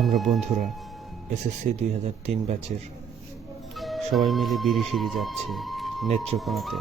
আমরা বন্ধুরা, এসএসসি দুই হাজার তিন ব্যাচের সবাই মিলে বিড়ি সিঁড়ি যাচ্ছি নেত্রকোনাতে।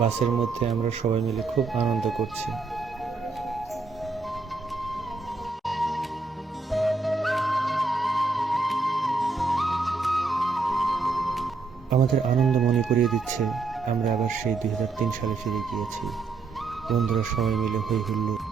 বাসের মধ্যে আমরা সবাই মিলে খুব আনন্দ করছি। আমাদের আনন্দ মনে করিয়ে দিচ্ছে, আমরা আবার সেই দুই হাজার তিন সালে ফিরে গিয়েছি। বন্ধুরা সবাই মিলে হই হুল্লোড়।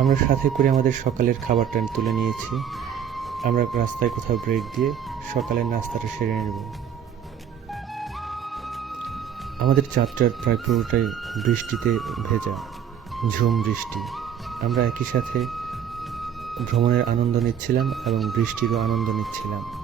আমরা সাথে করে আমাদের সকালের খাবারটা তুলে নিয়েছি। আমরা রাস্তায় কোথাও ব্রেক দিয়ে সকালের নাস্তাটা সেরে নেব। আমাদের যাত্রার প্রায় পুরোটাই বৃষ্টিতে ভেজা, ঝুম বৃষ্টি। আমরা একই সাথে ভ্রমণের আনন্দ নিচ্ছিলাম এবং বৃষ্টিরও আনন্দ নিচ্ছিলাম।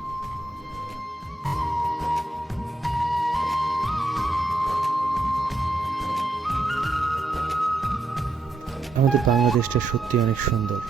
আমাদের বাংলাদেশটা সত্যি অনেক সুন্দর।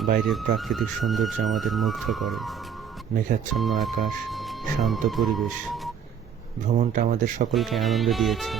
বাইরের প্রাকৃতিক সৌন্দর্য আমাদের মুগ্ধ করে। মেঘাচ্ছন্ন আকাশ, শান্ত পরিবেশ। ভ্রমণটা আমাদের সকলকে আনন্দ দিয়েছে।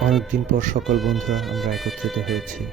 অনেকদিন পর সকল বন্ধুরা আমরা একত্রিত হয়েছি।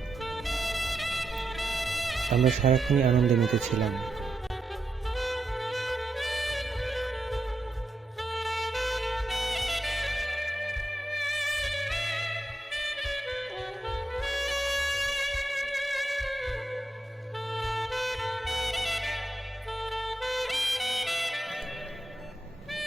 আমরা সারাক্ষণই আনন্দে মেতেছিলাম।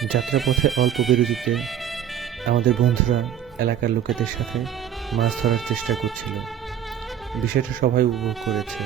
যাত্রাপথে অল্প বিরতিতে আমাদের বন্ধুরা এলাকার লোকেদের সাথে মাছ ধরার চেষ্টা করছিল। বিষয়টা সবাই উপভোগ করেছে।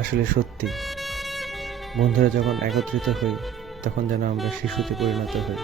আসলে সত্যি, বন্ধুরা যখন একত্রিত হই, তখন যেন আমরা শিশুতে পরিণত হই।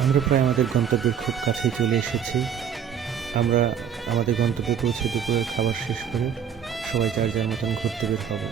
আমরা প্রায় আমাদের গন্তব্যের খুব কাছেই চলে এসেছি। আমরা আমাদের গন্তব্যে পৌঁছে দুপুরের খাবার শেষ করে সবাই যার যার মতন ঘুরতে বের হব।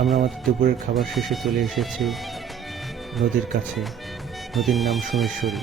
আমরা আমাদের দুপুরের খাবার শেষে চলে এসেছি নদীর কাছে। নদীর নাম সোমেশ্বরী।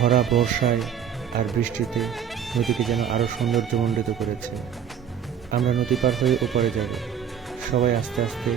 ভরা বর্ষায় আর বৃষ্টিতে নদীকে যেন আরও সৌন্দর্যমণ্ডিত করেছে। আমরা নদী পার হয়ে ওপারে যাব। সবাই আস্তে আস্তে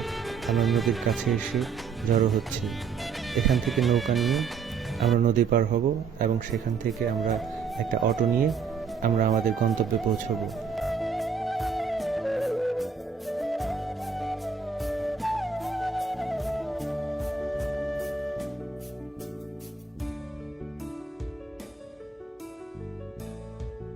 আমরা নদীর কাছে এসে জড়ো হচ্ছি। এখান থেকে নৌকা নিয়ে আমরা নদী পার হব এবং সেখান থেকে আমরা একটা অটো নিয়ে আমরা আমাদের গন্তব্যে পৌঁছবো।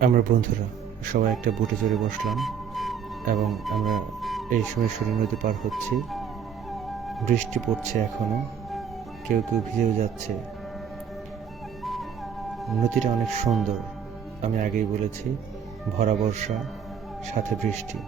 আমরা বন্ধুরা সবাই একটা বুটে চড়ে বসলাম এবং আমরা এই সময় সোমেশ্বরী নদী পার হচ্ছি। বৃষ্টি পড়ছে এখনও। কেউ কেউ ভিজেও যাচ্ছে। নদীটা অনেক সুন্দর। আমি আগেই বলেছি, ভরা বর্ষা, সাথে বৃষ্টি।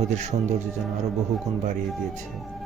নদীর সৌন্দর্য যেন আরও বহুগুণ বাড়িয়ে দিয়েছে।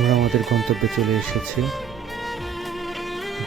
আমরা আমাদের গন্তব্যে চলে এসেছি।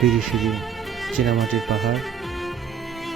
বিরিশিরি চীনামাটির পাহাড়।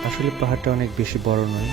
আসলে পাহাড়টা অনেক বেশি বড় নয়।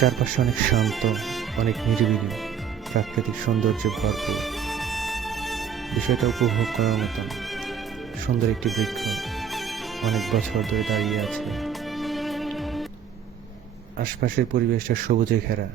চারপাশে অনেক শান্ত, অনেক নিরিবিলি, প্রাকৃতিক সৌন্দর্য ভরপুর। বিষয়টা উপভোগ করার মতন সুন্দর একটি বৃক্ষ অনেক বছর ধরে দাঁড়িয়ে আছে। আশপাশের পরিবেশটা সবুজে ঘেরা।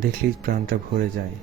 দেখলেই প্রাণটা ভরে যায়।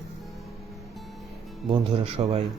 বন্ধুরা সবাই,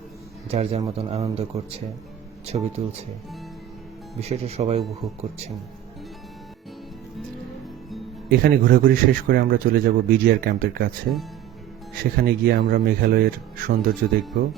যার যার মতন আনন্দ করছে, ছবি তুলছে, বিষয়টা সবাই উপভোগ করছেন। এখানে ঘোরাঘুরি শেষ করে আমরা চলে যাব বিডিআর ক্যাম্পের কাছে। সেখানে গিয়ে আমরা মেঘালয়ের সৌন্দর্য দেখব।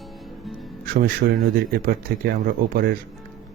সোমেশ্বরী নদীর এপার থেকে আমরা ওপারের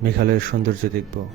মেঘালয়ের সৌন্দর্য দেখব।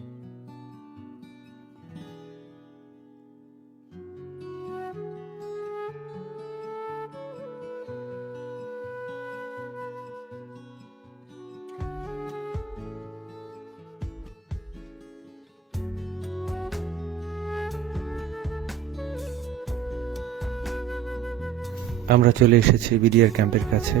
আমরা চলে এসেছি বিডিআর ক্যাম্পের কাছে।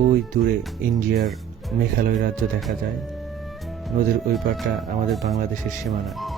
ওই দূরে ইন্ডিয়ার মেঘালয় রাজ্য দেখা যায়। নদীর ওই পারটা আমাদের বাংলাদেশের সীমানা।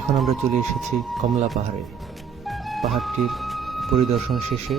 এখন আমরা চলে এসেছি কমলা পাহাড়ে। পাহাড়টির পরিদর্শন শেষে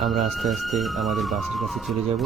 আমরা আস্তে আস্তে আমাদের বাসের কাছে চলে যাব।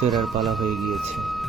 ফেরার পালা হয়ে গিয়েছে।